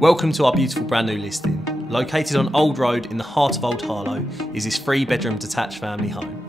Welcome to our beautiful brand new listing. Located on Old Road in the heart of Old Harlow is this three bedroom detached family home.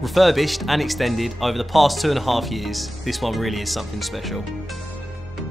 Refurbished and extended over the past two and a half years, this one really is something special.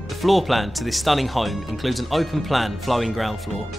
The floor plan to this stunning home includes an open plan flowing ground floor.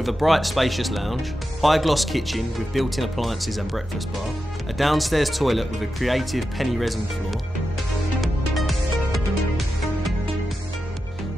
With a bright spacious lounge, high gloss kitchen with built-in appliances and breakfast bar, a downstairs toilet with a creative penny resin floor,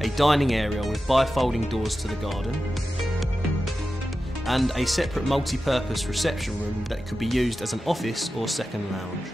a dining area with bifolding doors to the garden, and a separate multi-purpose reception room that could be used as an office or second lounge.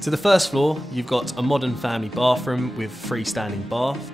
To the first floor, you've got a modern family bathroom with freestanding bath,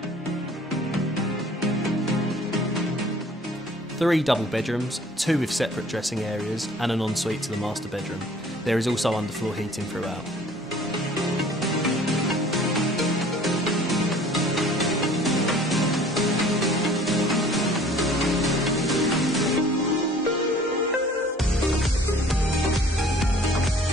three double bedrooms, two with separate dressing areas, and an ensuite to the master bedroom. There is also underfloor heating throughout.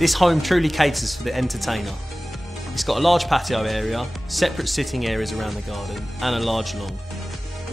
This home truly caters for the entertainer. It's got a large patio area, separate sitting areas around the garden, and a large lawn.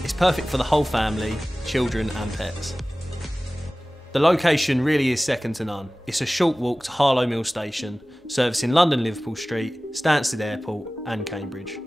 It's perfect for the whole family, children and pets. The location really is second to none. It's a short walk to Harlow Mill Station, servicing London Liverpool Street, Stansted Airport and Cambridge.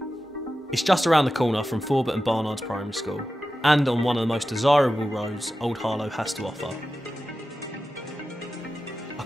It's just around the corner from Fawbert and Barnard's Primary School, and on one of the most desirable roads Old Harlow has to offer.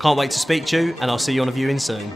Can't wait to speak to you and I'll see you on a viewing soon.